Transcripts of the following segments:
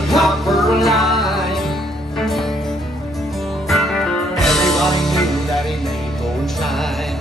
the copper line. Everybody knew that he made moonshine.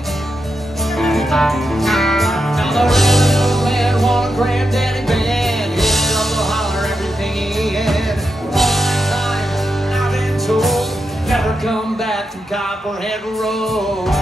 Now the red man won granddaddy band. He had Uncle Holler everything he had. All time I've been told, never come back from Copperhead Road.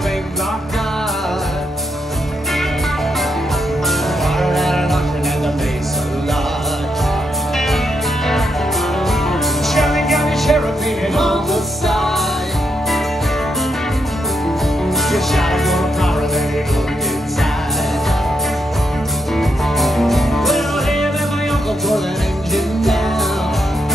Whiskey in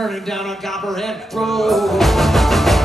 burning down a Copperhead Road.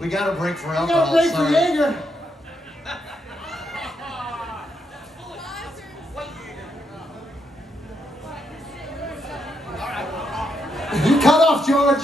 We got a break for I got alcohol. a break for. Jaeger. You cut off, George.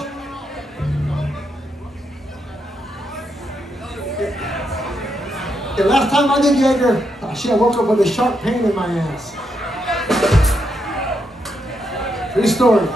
The last time I did Jaeger, oh shit, I woke up with a sharp pain in my ass. True story.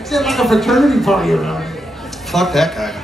It's like a fraternity party around here. Fuck that guy.